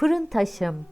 Fırın taşım,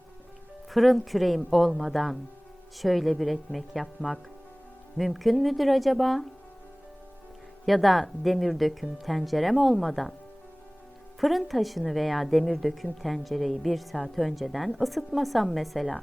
fırın küreğim olmadan şöyle bir ekmek yapmak mümkün müdür acaba? Ya da demir döküm tencerem olmadan fırın taşını veya demir döküm tencereyi bir saat önceden ısıtmasam mesela.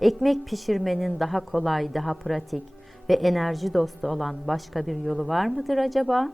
Ekmek pişirmenin daha kolay, daha pratik ve enerji dostu olan başka bir yolu var mıdır acaba?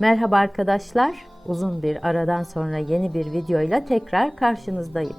Merhaba arkadaşlar. Uzun bir aradan sonra yeni bir videoyla tekrar karşınızdayım.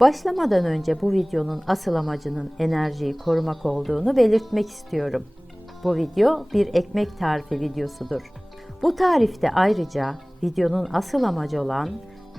Başlamadan önce bu videonun asıl amacının enerjiyi korumak olduğunu belirtmek istiyorum. Bu video bir ekmek tarifi videosudur. Bu tarifte ayrıca videonun asıl amacı olan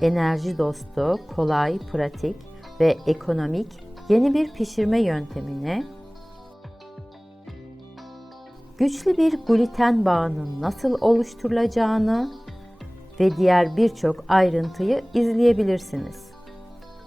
enerji dostu, kolay, pratik ve ekonomik yeni bir pişirme yöntemini güçlü bir gluten bağının nasıl oluşturulacağını ve diğer birçok ayrıntıyı izleyebilirsiniz.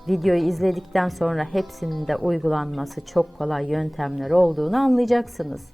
Videoyu izledikten sonra hepsinin de uygulanması çok kolay yöntemler olduğunu anlayacaksınız.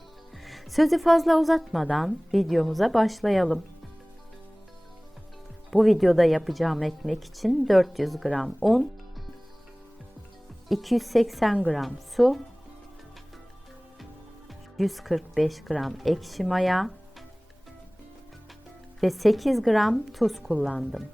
Sözü fazla uzatmadan videomuza başlayalım. Bu videoda yapacağım ekmek için 400 gram un, 280 gram su, 145 gram ekşi maya ve 8 gram tuz kullandım.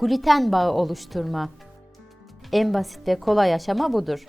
Gluten bağı oluşturma. En basit ve kolay aşama budur.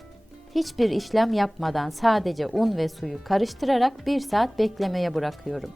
Hiçbir işlem yapmadan sadece un ve suyu karıştırarak 1 saat beklemeye bırakıyorum.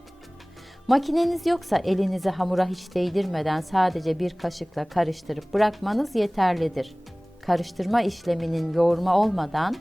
Makineniz yoksa elinizi hamura hiç değdirmeden sadece bir kaşıkla karıştırıp bırakmanız yeterlidir. Karıştırma işleminin yoğurma olmadan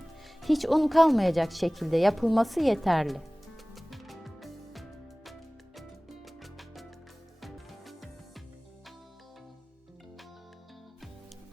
hiç un kalmayacak şekilde yapılması yeterli.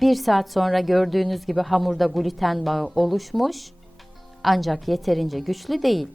Bir saat sonra gördüğünüz gibi hamurda gluten bağı oluşmuş ancak yeterince güçlü değil.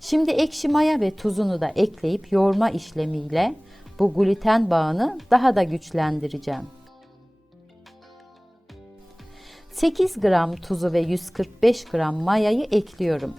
Şimdi ekşi maya ve tuzunu da ekleyip yoğurma işlemiyle bu gluten bağını daha da güçlendireceğim. 8 gram tuzu ve 145 gram mayayı ekliyorum.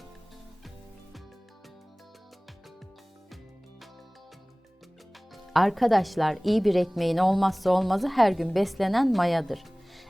Arkadaşlar iyi bir ekmeğin olmazsa olmazı her gün beslenen mayadır.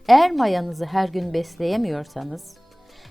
Eğer mayanızı her gün besleyemiyorsanız,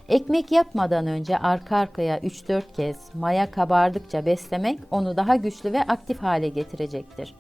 ekmek yapmadan önce arka arkaya 3-4 kez maya kabardıkça beslemek onu daha güçlü ve aktif hale getirecektir.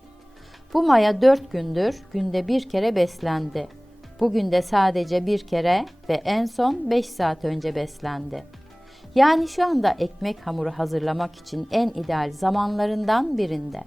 Bu maya 4 gündür günde bir kere beslendi. Bugün de sadece bir kere ve en son 5 saat önce beslendi. Yani şu anda ekmek hamuru hazırlamak için en ideal zamanlarından birinde.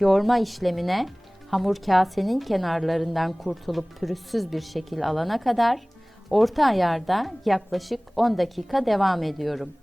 Yoğurma işlemine hamur kasenin kenarlarından kurtulup pürüzsüz bir şekil alana kadar orta ayarda yaklaşık 10 dakika devam ediyorum.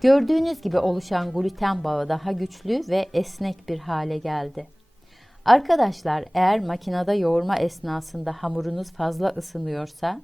Gördüğünüz gibi oluşan gluten bağı daha güçlü ve esnek bir hale geldi. Arkadaşlar eğer makinede yoğurma esnasında hamurunuz fazla ısınıyorsa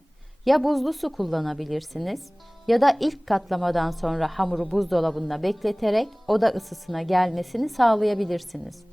ya buzlu su kullanabilirsiniz ya da ilk katlamadan sonra hamuru buzdolabında bekleterek oda ısısına gelmesini sağlayabilirsiniz.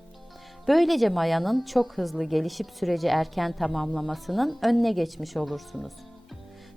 Böylece mayanın çok hızlı gelişip süreci erken tamamlamasının önüne geçmiş olursunuz.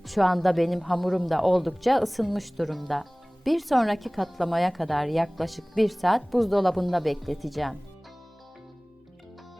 Şu anda benim hamurum da oldukça ısınmış durumda. Bir sonraki katlamaya kadar yaklaşık 1 saat buzdolabında bekleteceğim.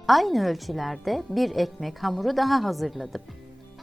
Aynı ölçülerde bir ekmek hamuru daha hazırladım.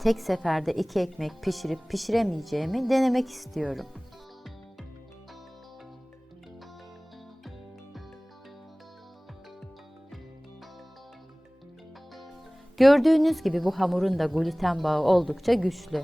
Tek seferde iki ekmek pişirip pişiremeyeceğimi denemek istiyorum. Gördüğünüz gibi bu hamurun da gluten bağı oldukça güçlü.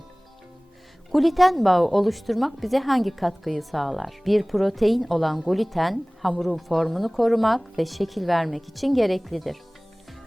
Gluten bağı oluşturmak bize hangi katkıyı sağlar? Bir protein olan gluten hamurun formunu korumak ve şekil vermek için gereklidir.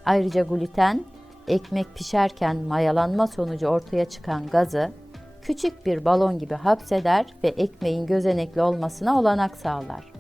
Ayrıca gluten ekmek pişerken mayalanma sonucu ortaya çıkan gazı küçük bir balon gibi hapseder ve ekmeğin gözenekli olmasına olanak sağlar.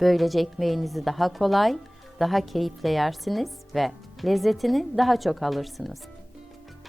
Böylece ekmeğinizi daha kolay, daha keyifle yersiniz ve lezzetini daha çok alırsınız.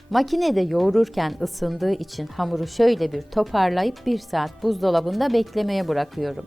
Makinede yoğururken ısındığı için hamuru şöyle bir toparlayıp 1 saat buzdolabında beklemeye bırakıyorum.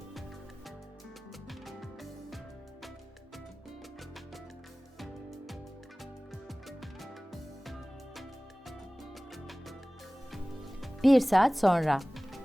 Bir saat sonra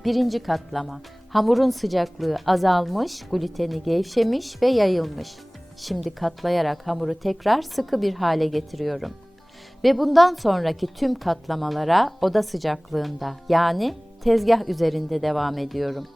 birinci katlama Hamurun sıcaklığı azalmış, gluteni gevşemiş ve yayılmış. Şimdi katlayarak hamuru tekrar sıkı bir hale getiriyorum. Ve bundan sonraki tüm katlamalara oda sıcaklığında yani tezgah üzerinde devam ediyorum.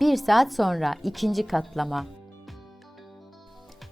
Bir saat sonra ikinci katlama.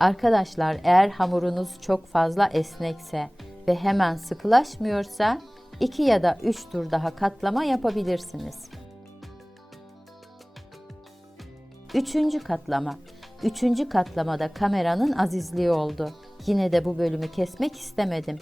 Arkadaşlar eğer hamurunuz çok fazla esnekse ve hemen sıkılaşmıyorsa 2 ya da 3 tur daha katlama yapabilirsiniz. Üçüncü katlama. Üçüncü katlamada kameranın azizliği oldu. Yine de bu bölümü kesmek istemedim.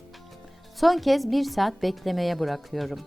Son kez bir saat beklemeye bırakıyorum.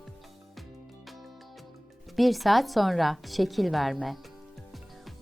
Bir saat sonra şekil verme.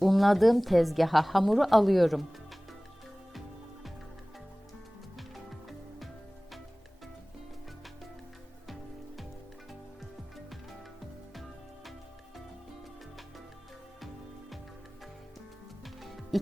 Unladığım tezgaha hamuru alıyorum.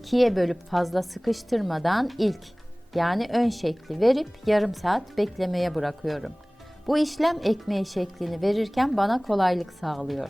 İkiye bölüp fazla sıkıştırmadan ilk yani ön şekli verip yarım saat beklemeye bırakıyorum. Bu işlem ekmeği şeklini verirken bana kolaylık sağlıyor.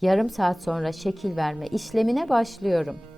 Yarım saat sonra şekil verme işlemine başlıyorum.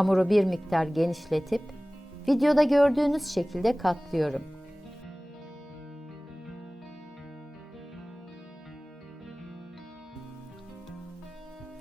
Hamuru bir miktar genişletip videoda gördüğünüz şekilde katlıyorum.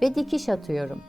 Ve dikiş atıyorum.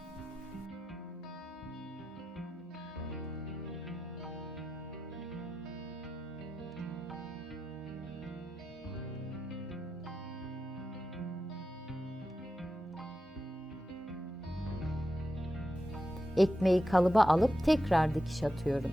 Ekmeği kalıba alıp tekrar dikiş atıyorum.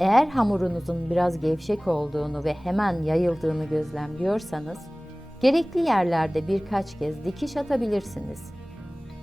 Eğer hamurunuzun biraz gevşek olduğunu ve hemen yayıldığını gözlemliyorsanız, gerekli yerlerde birkaç kez dikiş atabilirsiniz.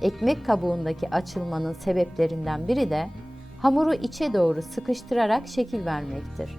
Ekmek kabuğundaki açılmanın sebeplerinden biri de hamuru içe doğru sıkıştırarak şekil vermektir.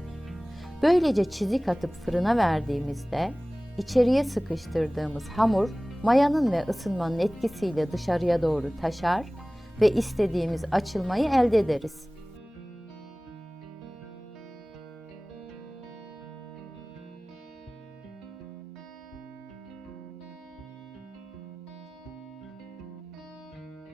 Böylece çizik atıp fırına verdiğimizde içeriye sıkıştırdığımız hamur mayanın ve ısınmanın etkisiyle dışarıya doğru taşar ve istediğimiz açılmayı elde ederiz.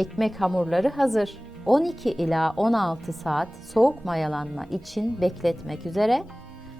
Ekmek hamurları hazır. 12 ila 16 saat soğuk mayalanma için bekletmek üzere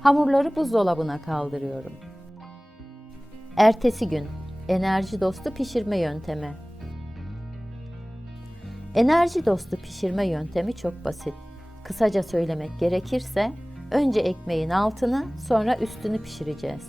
hamurları buzdolabına kaldırıyorum. Ertesi gün enerji dostu pişirme yöntemi. Enerji dostu pişirme yöntemi çok basit. Kısaca söylemek gerekirse önce ekmeğin altını sonra üstünü pişireceğiz.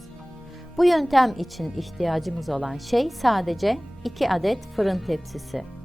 Bu yöntem için ihtiyacımız olan şey sadece 2 adet fırın tepsisi.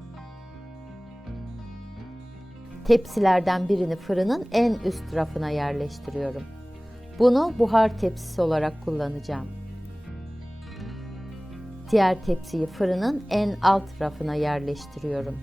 Tepsilerden birini fırının en üst rafına yerleştiriyorum. Bunu buhar tepsisi olarak kullanacağım. Diğer tepsiyi fırının en alt rafına yerleştiriyorum.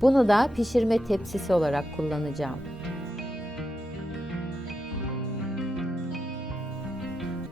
Bunu da pişirme tepsisi olarak kullanacağım.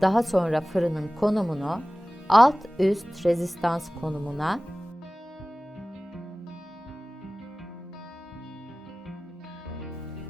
Daha sonra fırının konumunu alt üst rezistans konumuna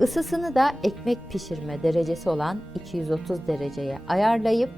Isısını da ekmek pişirme derecesi olan 230 dereceye ayarlayıp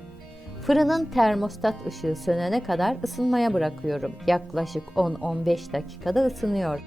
fırının termostat ışığı sönene kadar ısınmaya bırakıyorum. Yaklaşık 10-15 dakikada ısınıyor.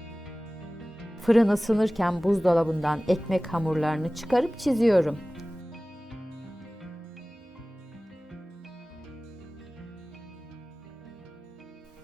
Fırın ısınırken buzdolabından ekmek hamurlarını çıkarıp çiziyorum.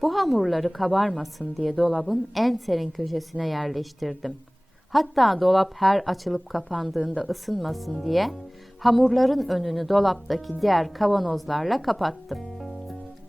Bu hamurları kabarmasın diye dolabın en serin köşesine yerleştirdim. Hatta dolap her açılıp kapandığında ısınmasın diye hamurların önünü dolaptaki diğer kavanozlarla kapattım.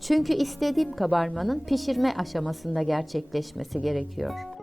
Çünkü istediğim kabarmanın pişirme aşamasında gerçekleşmesi gerekiyor.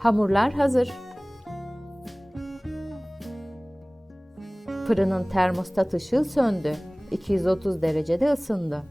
Hamurlar hazır. Fırının termostat ışığı söndü. 230 derecede ısındı.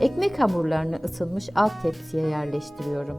Ekmek hamurlarını ısınmış alt tepsiye yerleştiriyorum.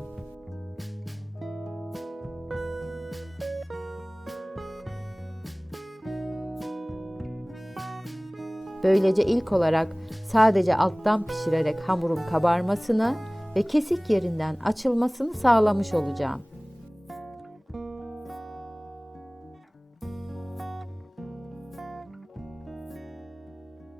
Böylece ilk olarak sadece alttan pişirerek hamurun kabarmasını ve kesik yerinden açılmasını sağlamış olacağım.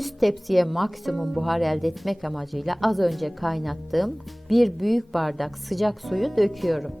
Üst tepsiye maksimum buhar elde etmek amacıyla az önce kaynattığım bir büyük bardak sıcak suyu döküyorum.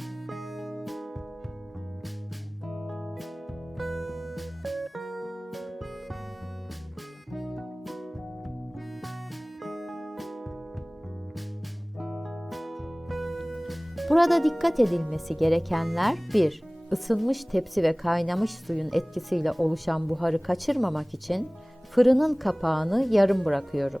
Burada dikkat edilmesi gerekenler 1. Isınmış tepsi ve kaynamış suyun etkisiyle oluşan buharı kaçırmamak için fırının kapağını yarım bırakıyorum.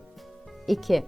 2.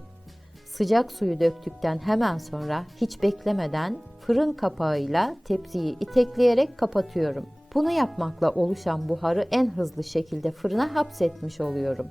Sıcak suyu döktükten hemen sonra hiç beklemeden fırın kapağıyla tepsiyi itekleyerek kapatıyorum. Bunu yapmakla oluşan buharı en hızlı şekilde fırına hapsetmiş oluyorum.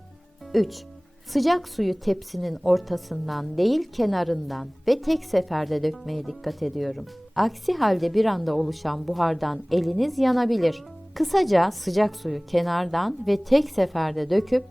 3. Sıcak suyu tepsinin ortasından değil kenarından ve tek seferde dökmeye dikkat ediyorum. Aksi halde bir anda oluşan buhardan eliniz yanabilir. Kısaca sıcak suyu kenardan ve tek seferde döküp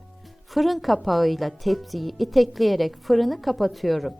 fırın kapağıyla tepsiyi itekleyerek fırını kapatıyorum.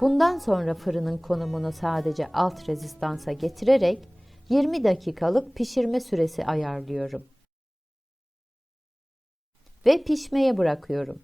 Bundan sonra fırının konumunu sadece alt rezistansa getirerek 20 dakikalık pişirme süresi ayarlıyorum. Ve pişmeye bırakıyorum.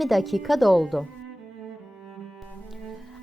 Yirmi dakika doldu.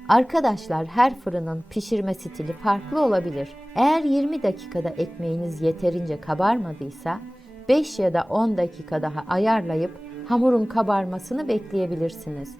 Arkadaşlar her fırının pişirme stili farklı olabilir. Eğer 20 dakikada ekmeğiniz yeterince kabarmadıysa 5 ya da 10 dakika daha ayarlayıp hamurun kabarmasını bekleyebilirsiniz.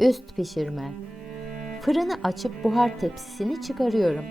Üst pişirme. Fırını açıp buhar tepsisini çıkarıyorum.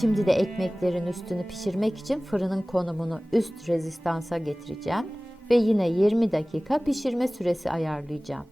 Şimdi de ekmeklerin üstünü pişirmek için fırının konumunu üst rezistansa getireceğim ve yine 20 dakika pişirme süresi ayarlayacağım.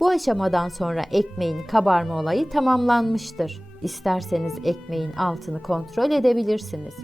Bu aşamadan sonra ekmeğin kabarma olayı tamamlanmıştır. İsterseniz ekmeğin altını kontrol edebilirsiniz.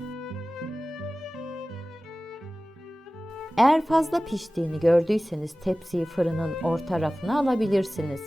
Eğer fazla piştiğini gördüyseniz tepsiyi fırının orta rafına alabilirsiniz.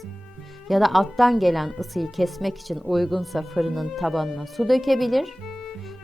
Ya da alttan gelen ısıyı kesmek için uygunsa fırının tabanına su dökebilir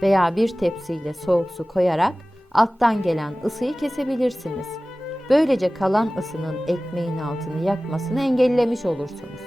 veya bir tepsiyle soğuk su koyarak alttan gelen ısıyı kesebilirsiniz. Böylece kalan ısının ekmeğin altını yakmasını engellemiş olursunuz.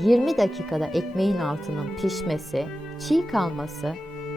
20 dakikada ekmeğin altının pişmesi, çiğ kalması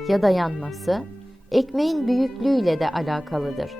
ya da yanması ekmeğin büyüklüğüyle de alakalıdır.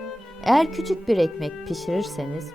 Eğer küçük bir ekmek pişirirseniz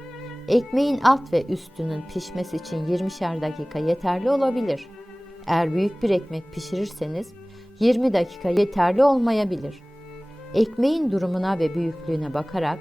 ekmeğin alt ve üstünün pişmesi için 20'şer dakika yeterli olabilir. Eğer büyük bir ekmek pişirirseniz 20 dakika yeterli olmayabilir. Ekmeğin durumuna ve büyüklüğüne bakarak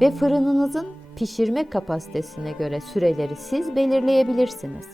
ve fırınınızın pişirme kapasitesine göre süreleri siz belirleyebilirsiniz.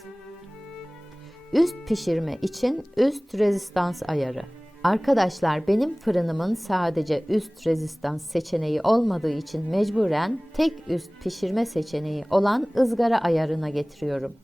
Üst pişirme için üst rezistans ayarı. Arkadaşlar benim fırınımın sadece üst rezistans seçeneği olmadığı için mecburen tek üst pişirme seçeneği olan ızgara ayarına getiriyorum.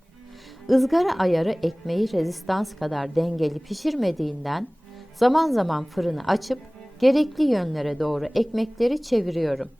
Izgara ayarı ekmeği rezistans kadar dengeli pişirmediğinden zaman zaman fırını açıp gerekli yönlere doğru ekmekleri çeviriyorum.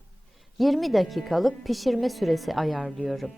20 dakikalık pişirme süresi ayarlıyorum.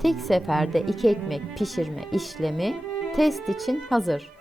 tek seferde iki ekmek pişirme işlemi test için hazır.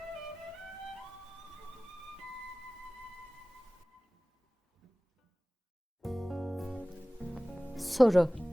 Soru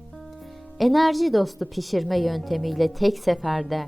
Enerji dostu pişirme yöntemiyle tek seferde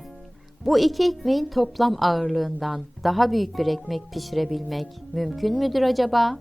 bu iki ekmeğin toplam ağırlığından daha büyük bir ekmek pişirebilmek mümkün müdür acaba?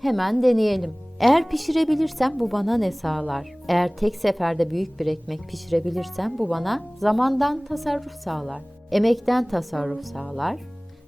Hemen deneyelim. Eğer pişirebilirsem bu bana ne sağlar? Eğer tek seferde büyük bir ekmek pişirebilirsem bu bana zamandan tasarruf sağlar. Emekten tasarruf sağlar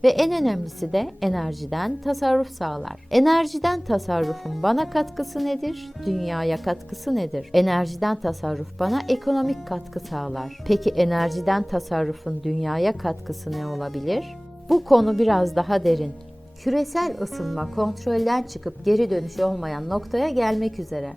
ve en önemlisi de enerjiden tasarruf sağlar. Enerjiden tasarrufun bana katkısı nedir? Dünyaya katkısı nedir? Enerjiden tasarruf bana ekonomik katkı sağlar. Peki enerjiden tasarrufun dünyaya katkısı ne olabilir? Bu konu biraz daha derin. Küresel ısınma kontrolden çıkıp geri dönüşü olmayan noktaya gelmek üzere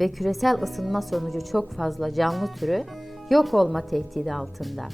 ve küresel ısınma sonucu çok fazla canlı türü yok olma tehdidi altında.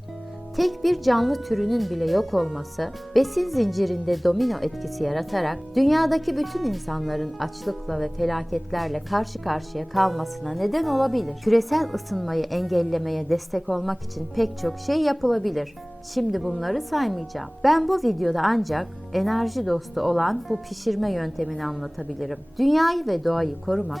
Tek bir canlı türünün bile yok olması, besin zincirinde domino etkisi yaratarak dünyadaki bütün insanların açlıkla ve felaketlerle karşı karşıya kalmasına neden olabilir. Küresel ısınmayı engellemeye destek olmak için pek çok şey yapılabilir. Şimdi bunları saymayacağım. Ben bu videoda ancak enerji dostu olan bu pişirme yöntemini anlatabilirim. Dünyayı ve doğayı korumak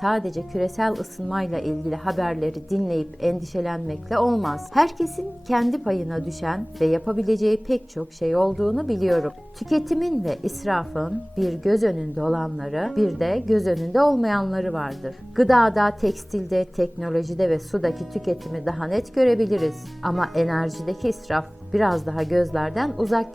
sadece küresel ısınmayla ilgili haberleri dinleyip endişelenmekle olmaz. Herkesin kendi payına düşen ve yapabileceği pek çok şey olduğunu biliyorum. Tüketimin ve israfın bir göz önünde olanları, bir de göz önünde olmayanları vardır. Gıdada, tekstilde, teknolojide ve sudaki tüketimi daha net görebiliriz. Ama enerjideki israf biraz daha gözlerden uzak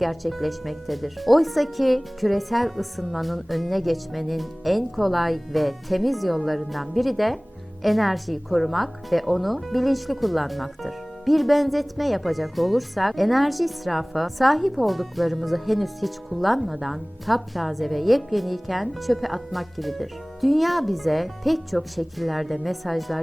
gerçekleşmektedir. Oysa ki küresel ısınmanın önüne geçmenin en kolay ve temiz yollarından biri de enerjiyi korumak ve onu bilinçli kullanmaktır. Bir benzetme yapacak olursak enerji israfı sahip olduklarımızı henüz hiç kullanmadan taptaze ve yepyeniyken çöpe atmak gibidir. Dünya bize pek çok şekillerde mesajlar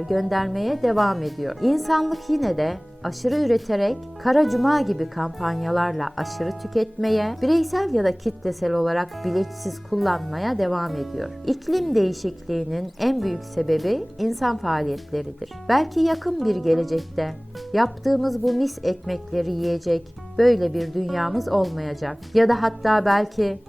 göndermeye devam ediyor. İnsanlık yine de aşırı üreterek Kara Cuma gibi kampanyalarla aşırı tüketmeye, bireysel ya da kitlesel olarak bilinçsiz kullanmaya devam ediyor. İklim değişikliğinin en büyük sebebi insan faaliyetleridir. Belki yakın bir gelecekte yaptığımız bu mis ekmekleri yiyecek böyle bir dünyamız olmayacak. Ya da hatta belki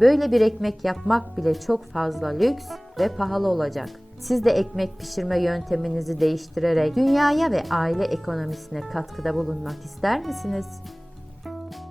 böyle bir ekmek yapmak bile çok fazla lüks ve pahalı olacak. Siz de ekmek pişirme yönteminizi değiştirerek dünyaya ve aile ekonomisine katkıda bulunmak ister misiniz?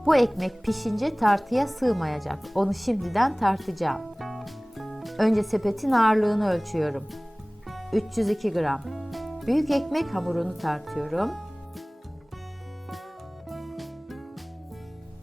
Bu ekmek pişince tartıya sığmayacak. Onu şimdiden tartacağım. Önce sepetin ağırlığını ölçüyorum. 302 gram. Büyük ekmek hamurunu tartıyorum.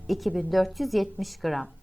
2470 gram.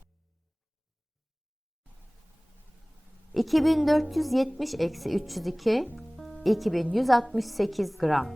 2470 eksi 302 2168 gram.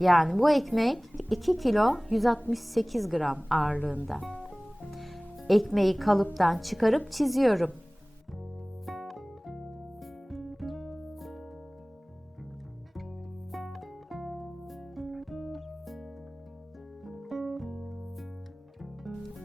Yani bu ekmek 2 kilo 168 gram ağırlığında. Ekmeği kalıptan çıkarıp çiziyorum.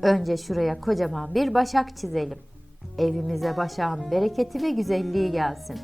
Önce şuraya kocaman bir başak çizelim. Evimize başağın bereketi ve güzelliği gelsin.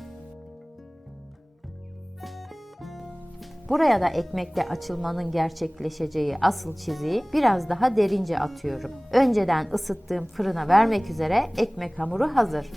Buraya da ekmekle açılmanın gerçekleşeceği asıl çiziyi biraz daha derince atıyorum. Önceden ısıttığım fırına vermek üzere ekmek hamuru hazır.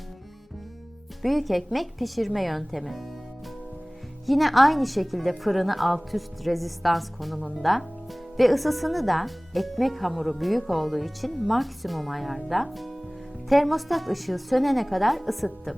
Büyük ekmek pişirme yöntemi. Yine aynı şekilde fırını alt üst rezistans konumunda ve ısısını da ekmek hamuru büyük olduğu için maksimum ayarda termostat ışığı sönene kadar ısıttım.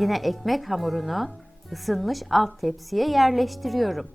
Yine ekmek hamurunu ısınmış alt tepsiye yerleştiriyorum.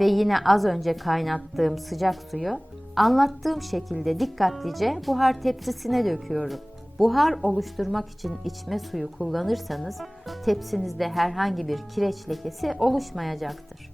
Ve yine az önce kaynattığım sıcak suyu anlattığım şekilde dikkatlice buhar tepsisine döküyorum. Buhar oluşturmak için içme suyu kullanırsanız tepsinizde herhangi bir kireç lekesi oluşmayacaktır.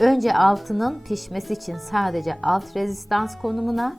Önce altının pişmesi için sadece alt rezistans konumuna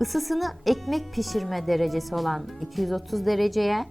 Isısını ekmek pişirme derecesi olan 230 dereceye,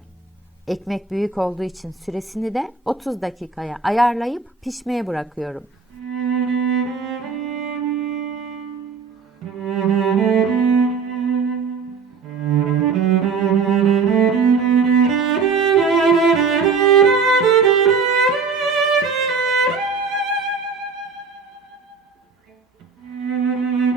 ekmek büyük olduğu için süresini de 30 dakikaya ayarlayıp pişmeye bırakıyorum.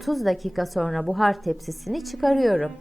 ...30 dakika sonra buhar tepsisini çıkarıyorum.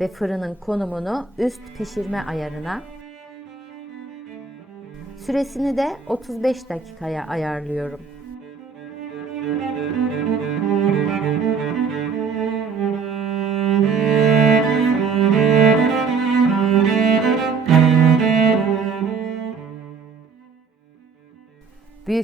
Ve fırının konumunu üst pişirme ayarına... ...süresini de 35 dakikaya ayarlıyorum.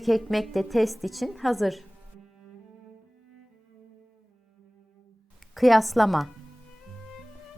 Büyük ekmek de test için hazır. Kıyaslama.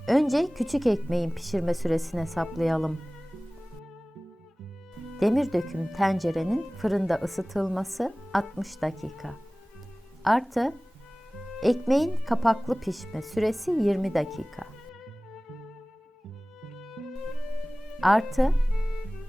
Önce küçük ekmeğin pişirme süresini hesaplayalım. Demir döküm tencerenin fırında ısıtılması 60 dakika. Artı ekmeğin kapaklı pişme süresi 20 dakika. Artı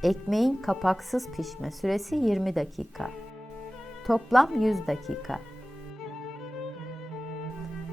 ekmeğin kapaksız pişme süresi 20 dakika. Toplam 100 dakika.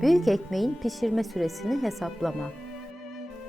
Büyük ekmeğin pişirme süresini hesaplama.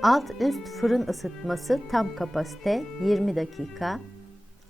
Alt üst fırın ısıtması tam kapasite 20 dakika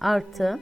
artı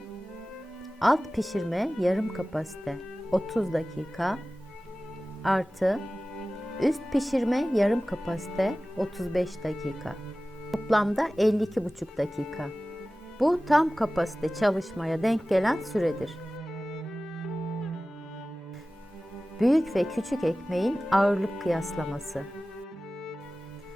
alt pişirme yarım kapasite 30 dakika artı üst pişirme yarım kapasite 35 dakika. Toplamda 52,5 dakika. Bu tam kapasite çalışmaya denk gelen süredir. Büyük ve küçük ekmeğin ağırlık kıyaslaması.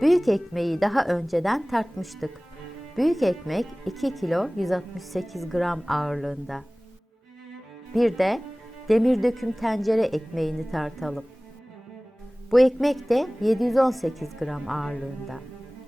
Büyük ekmeği daha önceden tartmıştık. Büyük ekmek 2 kilo 168 gram ağırlığında. Bir de demir döküm tencere ekmeğini tartalım. Bu ekmek de 718 gram ağırlığında.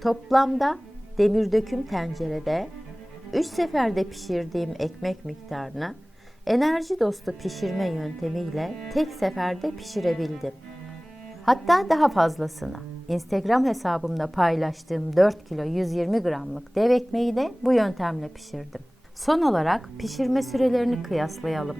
Toplamda demir döküm tencerede 3 seferde pişirdiğim ekmek miktarını enerji dostu pişirme yöntemiyle tek seferde pişirebildim. Hatta daha fazlasını. Instagram hesabımda paylaştığım 4 kilo 120 gramlık dev ekmeği de bu yöntemle pişirdim. Son olarak pişirme sürelerini kıyaslayalım.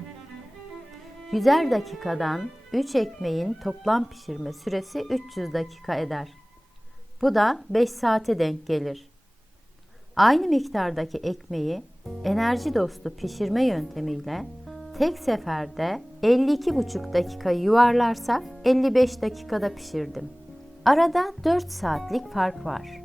100'er dakikadan 3 ekmeğin toplam pişirme süresi 300 dakika eder. Bu da 5 saate denk gelir. Aynı miktardaki ekmeği enerji dostu pişirme yöntemiyle tek seferde 52,5 dakika yuvarlarsak 55 dakikada pişirdim. Arada 4 saatlik fark var.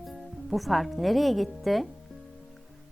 Bu fark nereye gitti?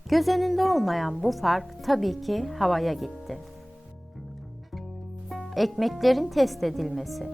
Göz önünde olmayan bu fark tabii ki havaya gitti. Ekmeklerin test edilmesi.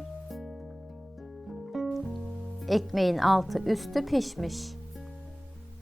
Ekmeğin altı üstü pişmiş.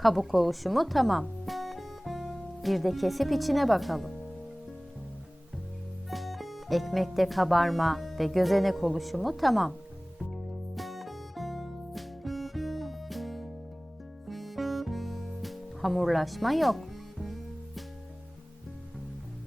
Kabuk oluşumu tamam. Bir de kesip içine bakalım. Ekmekte kabarma ve gözenek oluşumu tamam. Hamurlaşma yok.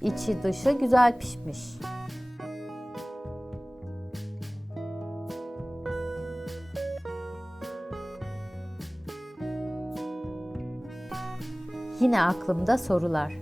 İçi dışı güzel pişmiş. Yine aklımda sorular.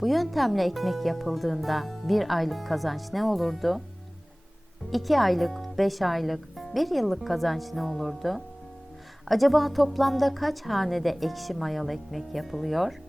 Bu yöntemle ekmek yapıldığında bir aylık kazanç ne olurdu? 2 aylık, 5 aylık, 1 yıllık kazanç ne olurdu? Acaba toplamda kaç hanede ekşi mayalı ekmek yapılıyor?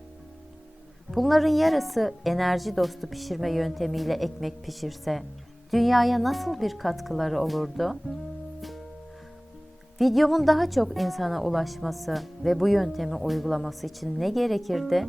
Bunların yarısı enerji dostu pişirme yöntemiyle ekmek pişirse dünyaya nasıl bir katkıları olurdu? Videomun daha çok insana ulaşması ve bu yöntemi uygulaması için ne gerekirdi?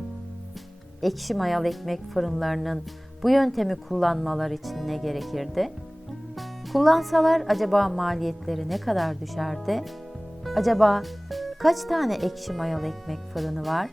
Ekşi mayalı ekmek fırınlarının bu yöntemi kullanmaları için ne gerekirdi? Kullansalar acaba maliyetleri ne kadar düşerdi? Acaba kaç tane ekşi mayalı ekmek fırını var?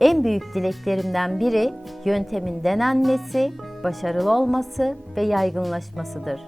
En büyük dileklerimden biri yöntemin denenmesi, başarılı olması ve yaygınlaşmasıdır.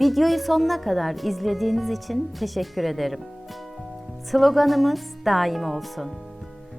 Videoyu sonuna kadar izlediğiniz için teşekkür ederim. Sloganımız daim olsun.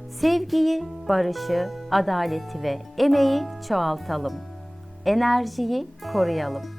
Sevgiyi, barışı, adaleti ve emeği çoğaltalım. Enerjiyi koruyalım.